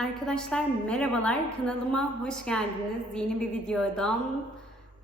Arkadaşlar merhabalar kanalıma hoş geldiniz. Yeni bir videodan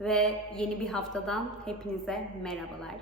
ve yeni bir haftadan hepinize merhabalar.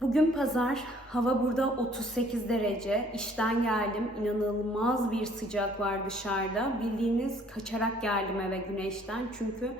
Bugün pazar, hava burada 38 derece. İşten geldim, inanılmaz bir sıcak var dışarıda. Bildiğiniz kaçarak geldim eve güneşten çünkü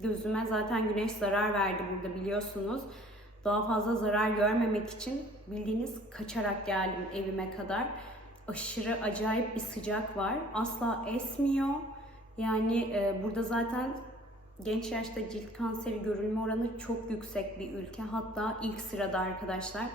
gözüme zaten güneş zarar verdi burada biliyorsunuz. Daha fazla zarar görmemek için bildiğiniz kaçarak geldim evime kadar aşırı acayip bir sıcak var. Asla esmiyor. Yani e, burada zaten genç yaşta cilt kanseri görülme oranı çok yüksek bir ülke. Hatta ilk sırada arkadaşlar.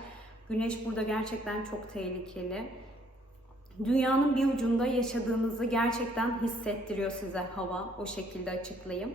Güneş burada gerçekten çok tehlikeli. Dünyanın bir ucunda yaşadığınızı gerçekten hissettiriyor size hava. O şekilde açıklayayım.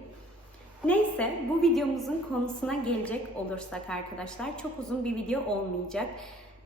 Neyse bu videomuzun konusuna gelecek olursak arkadaşlar çok uzun bir video olmayacak.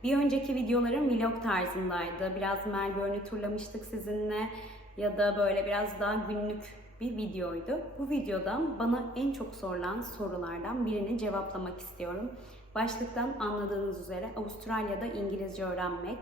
Bir önceki videolarım vlog tarzındaydı. Biraz Melbourne'ü turlamıştık sizinle ya da böyle biraz daha günlük bir videoydu. Bu videoda bana en çok sorulan sorulardan birini cevaplamak istiyorum. Başlıktan anladığınız üzere Avustralya'da İngilizce öğrenmek.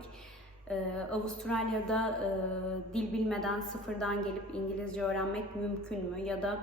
Ee, Avustralya'da e, dil bilmeden sıfırdan gelip İngilizce öğrenmek mümkün mü? Ya da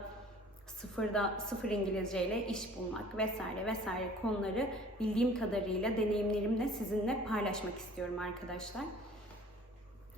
sıfırda sıfır İngilizce ile iş bulmak vesaire vesaire konuları bildiğim kadarıyla deneyimlerimle sizinle paylaşmak istiyorum arkadaşlar.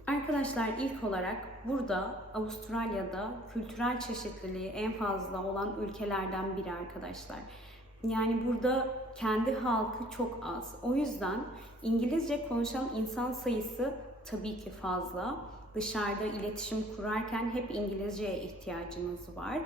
Arkadaşlar ilk olarak burada Avustralya'da kültürel çeşitliliği en fazla olan ülkelerden biri arkadaşlar. Yani burada kendi halkı çok az. O yüzden İngilizce konuşan insan sayısı tabii ki fazla. Dışarıda iletişim kurarken hep İngilizceye ihtiyacınız var.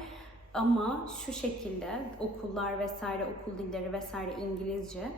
Ama şu şekilde okullar vesaire, okul dilleri vesaire İngilizce.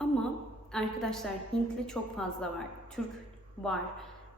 Ama arkadaşlar Hintli çok fazla var. Türk var.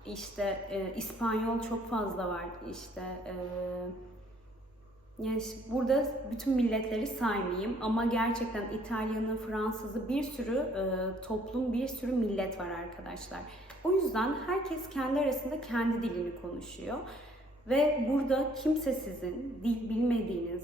İşte e, İspanyol çok fazla var. İşte e, yani burada bütün milletleri saymayayım ama gerçekten İtalyanı, Fransızı bir sürü e, toplum, bir sürü millet var arkadaşlar. O yüzden herkes kendi arasında kendi dilini konuşuyor. Ve burada kimse sizin dil bilmediğiniz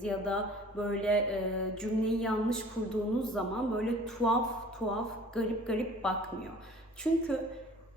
ya da böyle e, cümleyi yanlış kurduğunuz zaman böyle tuhaf tuhaf, garip garip bakmıyor. Çünkü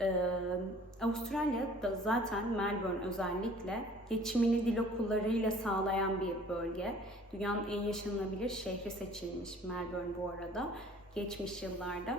e, Avustralya'da zaten Melbourne özellikle geçimini dil okullarıyla sağlayan bir bölge. Dünyanın en yaşanılabilir şehri seçilmiş Melbourne bu arada geçmiş yıllarda.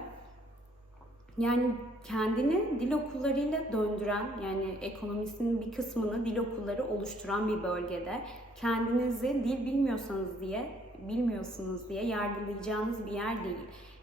Yani kendini dil okullarıyla döndüren yani ekonomisinin bir kısmını dil okulları oluşturan bir bölgede kendinizi dil bilmiyorsanız diye bilmiyorsunuz diye yargılayacağınız bir yer değil.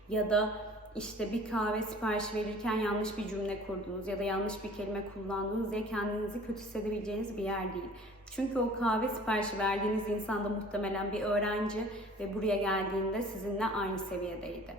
Ya da işte bir kahve sipariş verirken yanlış bir cümle kurdunuz ya da yanlış bir kelime kullandınız diye kendinizi kötü hissedebileceğiniz bir yer değil. Çünkü o kahve siparişi verdiğiniz insan da muhtemelen bir öğrenci ve buraya geldiğinde sizinle aynı seviyedeydi.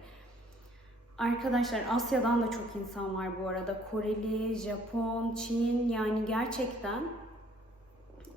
Arkadaşlar Asya'dan da çok insan var bu arada. Koreli, Japon, Çin yani gerçekten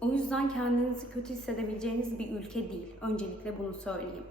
o yüzden kendinizi kötü hissedebileceğiniz bir ülke değil. Öncelikle bunu söyleyeyim.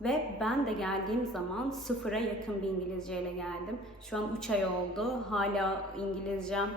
Ve ben de geldiğim zaman sıfıra yakın bir İngilizce ile geldim. Şu an 3 ay oldu. Hala İngilizcem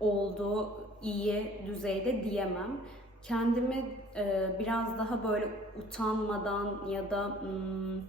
olduğu iyi düzeyde diyemem. Kendimi e, biraz daha böyle utanmadan ya da hmm,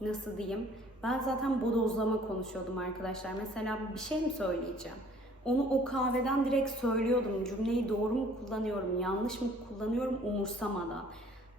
nasıl diyeyim ben zaten bodozlama konuşuyordum arkadaşlar. Mesela bir şey mi söyleyeceğim? Onu o kahveden direkt söylüyordum. Cümleyi doğru mu kullanıyorum, yanlış mı kullanıyorum umursamadan.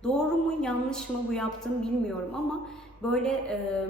Doğru mu, yanlış mı bu yaptığım bilmiyorum ama böyle e,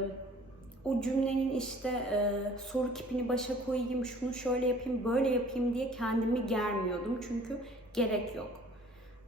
o cümlenin işte e, soru kipini başa koyayım, şunu şöyle yapayım, böyle yapayım diye kendimi germiyordum. Çünkü gerek yok.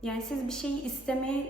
Yani siz bir şeyi istemeye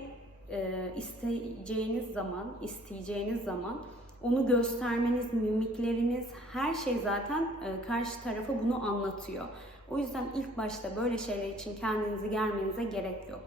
e, isteyeceğiniz zaman, isteyeceğiniz zaman onu göstermeniz, mimikleriniz, her şey zaten e, karşı tarafa bunu anlatıyor. O yüzden ilk başta böyle şeyler için kendinizi germenize gerek yok.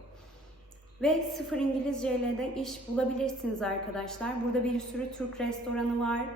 Ve sıfır İngilizce ile de iş bulabilirsiniz arkadaşlar. Burada bir sürü Türk restoranı var.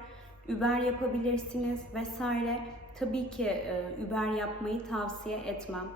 Uber yapabilirsiniz vesaire. Tabii ki e, Uber yapmayı tavsiye etmem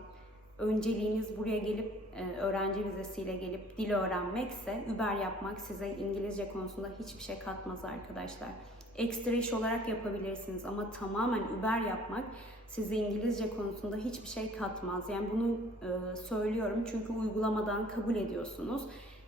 önceliğiniz buraya gelip öğrenci vizesiyle gelip dil öğrenmekse Uber yapmak size İngilizce konusunda hiçbir şey katmaz arkadaşlar. Ekstra iş olarak yapabilirsiniz ama tamamen Uber yapmak size İngilizce konusunda hiçbir şey katmaz. Yani bunu e, söylüyorum çünkü uygulamadan kabul ediyorsunuz.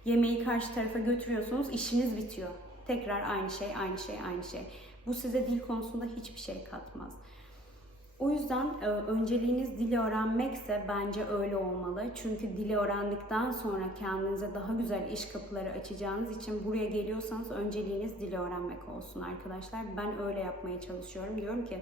Yemeği karşı tarafa götürüyorsunuz, işiniz bitiyor. Tekrar aynı şey, aynı şey, aynı şey. Bu size dil konusunda hiçbir şey katmaz. O yüzden e, önceliğiniz dili öğrenmekse bence öyle olmalı. Çünkü dili öğrendikten sonra kendinize daha güzel iş kapıları açacağınız için buraya geliyorsanız önceliğiniz dili öğrenmek olsun arkadaşlar. Ben öyle yapmaya çalışıyorum. Diyorum ki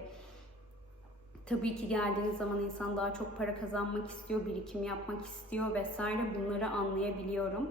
Tabii ki geldiğiniz zaman insan daha çok para kazanmak istiyor, birikim yapmak istiyor vesaire bunları anlayabiliyorum.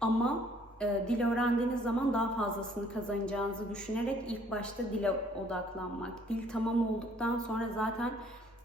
Ama e, dil öğrendiğiniz zaman daha fazlasını kazanacağınızı düşünerek ilk başta dile odaklanmak. Dil tamam olduktan sonra zaten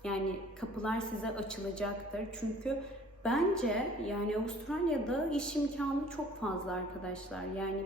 yani kapılar size açılacaktır. Çünkü bence yani Avustralya'da iş imkanı çok fazla arkadaşlar. Yani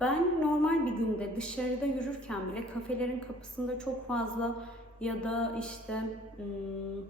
ben normal bir günde dışarıda yürürken bile kafelerin kapısında çok fazla ya da işte hmm,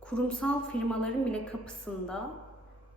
kurumsal firmaların bile kapısında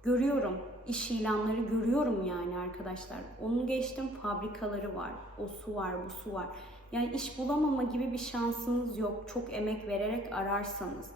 görüyorum. iş ilanları görüyorum yani arkadaşlar. Onu geçtim fabrikaları var. O su var, bu su var. Yani iş bulamama gibi bir şansınız yok. Çok emek vererek ararsanız.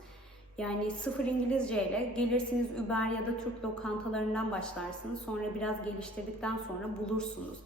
Yani sıfır İngilizce ile gelirsiniz Uber ya da Türk lokantalarından başlarsınız. Sonra biraz geliştirdikten sonra bulursunuz.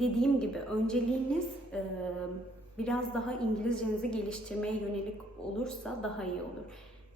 Dediğim gibi önceliğiniz biraz daha İngilizcenizi geliştirmeye yönelik olursa daha iyi olur.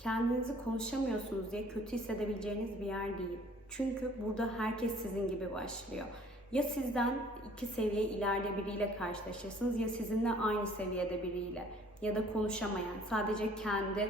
Kendinizi konuşamıyorsunuz diye kötü hissedebileceğiniz bir yer değil. Çünkü burada herkes sizin gibi başlıyor. Ya sizden iki seviye ileride biriyle karşılaşırsınız ya sizinle aynı seviyede biriyle ya da konuşamayan, sadece kendi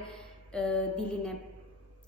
e, dilini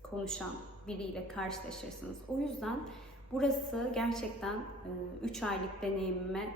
konuşan biriyle karşılaşırsınız. O yüzden burası gerçekten 3 aylık deneyimime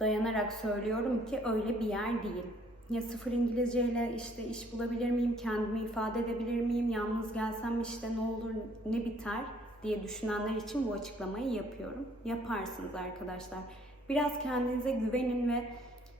dayanarak söylüyorum ki öyle bir yer değil. Ya sıfır İngilizce ile işte iş bulabilir miyim, kendimi ifade edebilir miyim, yalnız gelsem işte ne olur, ne biter diye düşünenler için bu açıklamayı yapıyorum. Yaparsınız arkadaşlar. Biraz kendinize güvenin ve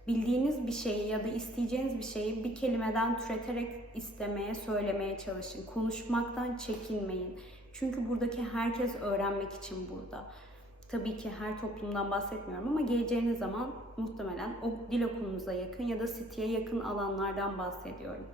bildiğiniz bir şeyi ya da isteyeceğiniz bir şeyi bir kelimeden türeterek istemeye, söylemeye çalışın. Konuşmaktan çekinmeyin. Çünkü buradaki herkes öğrenmek için burada. Tabii ki her toplumdan bahsetmiyorum ama geleceğiniz zaman muhtemelen o dil okulunuza yakın ya da City'ye yakın alanlardan bahsediyorum.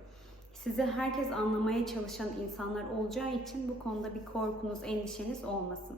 Sizi herkes anlamaya çalışan insanlar olacağı için bu konuda bir korkunuz, endişeniz olmasın.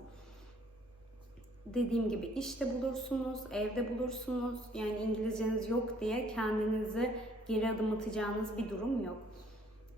Dediğim gibi işte bulursunuz, evde bulursunuz. Yani İngilizceniz yok diye kendinizi geri adım atacağınız bir durum yok.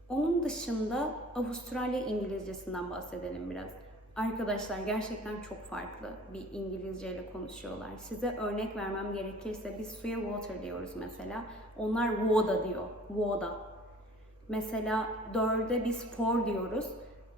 Onun dışında Avustralya İngilizcesinden bahsedelim biraz. Arkadaşlar gerçekten çok farklı bir İngilizce ile konuşuyorlar. Size örnek vermem gerekirse biz suya water diyoruz mesela. Onlar water diyor. Water. Mesela dörde biz for diyoruz.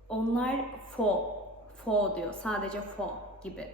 Onlar fo. Fo diyor. Sadece fo gibi.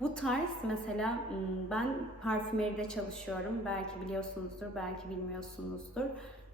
Bu tarz mesela hmm, ben parfümeride çalışıyorum. Belki biliyorsunuzdur, belki bilmiyorsunuzdur.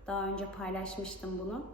Daha önce paylaşmıştım bunu.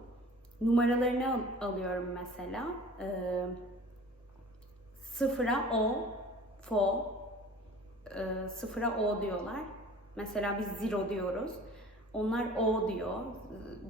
Numaralarını alıyorum mesela. Ee, Sıfıra o, fo, e, sıfıra o diyorlar. Mesela biz zero diyoruz. Onlar o diyor.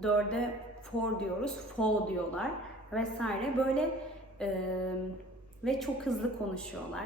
Dörde for diyoruz. Fo diyorlar. Vesaire. Böyle e, ve çok hızlı konuşuyorlar.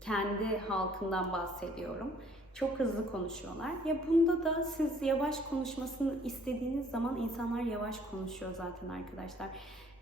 Kendi halkından bahsediyorum. Çok hızlı konuşuyorlar. Ya bunda da siz yavaş konuşmasını istediğiniz zaman insanlar yavaş konuşuyor zaten arkadaşlar.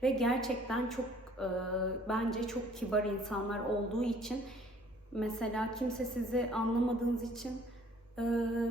Ve gerçekten çok e, bence çok kibar insanlar olduğu için mesela kimse sizi anlamadığınız için e,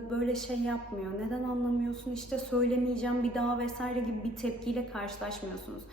böyle şey yapmıyor. Neden anlamıyorsun işte söylemeyeceğim bir daha vesaire gibi bir tepkiyle karşılaşmıyorsunuz.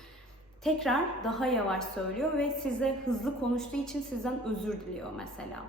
Tekrar daha yavaş söylüyor ve size hızlı konuştuğu için sizden özür diliyor mesela.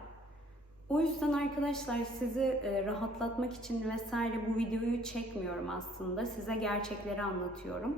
O yüzden arkadaşlar sizi e, rahatlatmak için vesaire bu videoyu çekmiyorum aslında. Size gerçekleri anlatıyorum.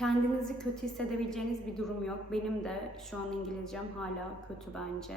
Kendinizi kötü hissedebileceğiniz bir durum yok. Benim de şu an İngilizcem hala kötü bence.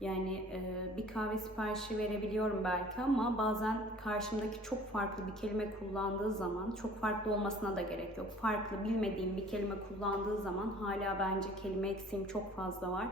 Yani e, bir kahve siparişi verebiliyorum belki ama bazen karşımdaki çok farklı bir kelime kullandığı zaman, çok farklı olmasına da gerek yok. Farklı, bilmediğim bir kelime kullandığı zaman hala bence kelime eksiğim çok fazla var.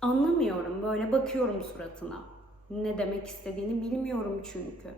Anlamıyorum, böyle bakıyorum suratına. Ne demek istediğini bilmiyorum çünkü.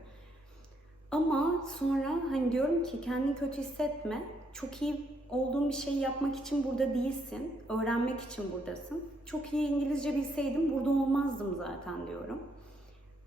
Ama sonra hani diyorum ki kendini kötü hissetme çok iyi olduğun bir şey yapmak için burada değilsin. Öğrenmek için buradasın. Çok iyi İngilizce bilseydim burada olmazdım zaten diyorum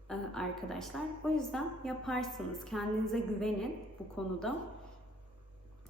ee, arkadaşlar. O yüzden yaparsınız. Kendinize güvenin bu konuda.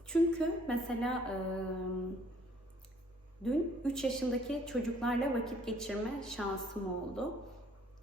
Çünkü mesela e, dün 3 yaşındaki çocuklarla vakit geçirme şansım oldu.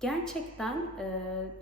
Gerçekten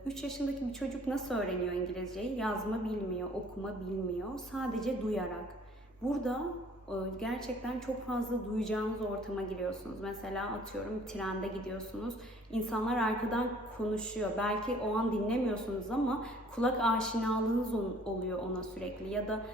3 yaşındaki bir çocuk nasıl öğreniyor İngilizceyi? Yazma bilmiyor, okuma bilmiyor. Sadece duyarak. Burada e, gerçekten çok fazla duyacağınız ortama giriyorsunuz. Mesela atıyorum trende gidiyorsunuz. İnsanlar arkadan konuşuyor. Belki o an dinlemiyorsunuz ama kulak aşinalığınız ol- oluyor ona sürekli. Ya da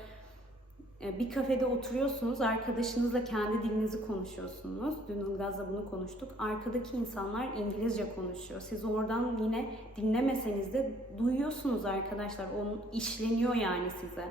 e, bir kafede oturuyorsunuz, arkadaşınızla kendi dilinizi konuşuyorsunuz. Dün Ilgaz'la bunu konuştuk. Arkadaki insanlar İngilizce konuşuyor. Siz oradan yine dinlemeseniz de duyuyorsunuz arkadaşlar. Onun işleniyor yani size.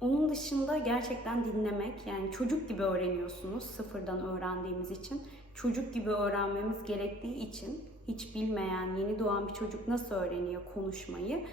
Onun dışında gerçekten dinlemek, yani çocuk gibi öğreniyorsunuz sıfırdan öğrendiğimiz için. Çocuk gibi öğrenmemiz gerektiği için hiç bilmeyen yeni doğan bir çocuk nasıl öğreniyor konuşmayı?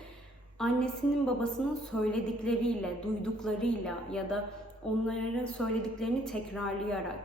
Annesinin babasının söyledikleriyle, duyduklarıyla ya da onların söylediklerini tekrarlayarak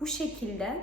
bu şekilde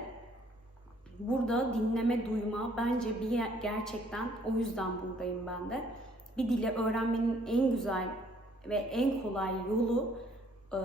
burada dinleme, duyma bence bir gerçekten o yüzden buradayım ben de. Bir dili öğrenmenin en güzel ve en kolay yolu e,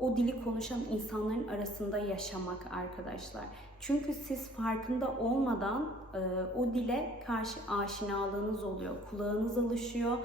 o dili konuşan insanların arasında yaşamak arkadaşlar. Çünkü siz farkında olmadan e, o dile karşı aşinalığınız oluyor. Kulağınız alışıyor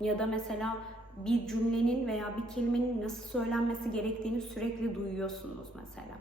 ya da mesela bir cümlenin veya bir kelimenin nasıl söylenmesi gerektiğini sürekli duyuyorsunuz mesela.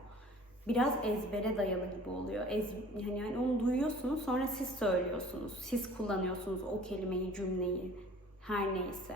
Biraz ezbere dayalı gibi oluyor. Ez, yani, yani onu duyuyorsunuz sonra siz söylüyorsunuz. Siz kullanıyorsunuz o kelimeyi, cümleyi her neyse.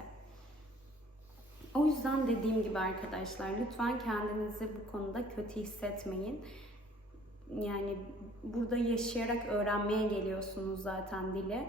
O yüzden dediğim gibi arkadaşlar lütfen kendinizi bu konuda kötü hissetmeyin. Yani burada yaşayarak öğrenmeye geliyorsunuz zaten dili.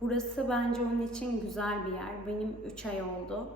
Burası bence onun için güzel bir yer. Benim 3 ay oldu.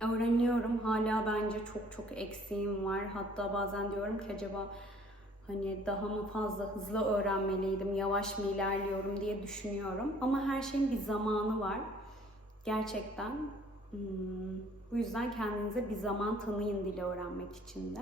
Öğreniyorum. Hala bence çok çok eksiğim var. Hatta bazen diyorum ki acaba hani daha mı fazla hızlı öğrenmeliydim, yavaş mı ilerliyorum diye düşünüyorum. Ama her şeyin bir zamanı var. Gerçekten. Hmm, bu yüzden kendinize bir zaman tanıyın dili öğrenmek için de.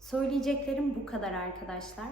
Söyleyeceklerim bu kadar arkadaşlar.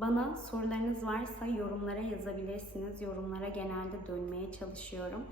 Bana sorularınız varsa yorumlara yazabilirsiniz. Yorumlara genelde dönmeye çalışıyorum.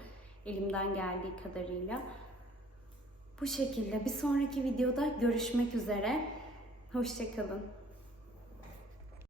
Elimden geldiği kadarıyla. Bu şekilde bir sonraki videoda görüşmek üzere. Hoşçakalın.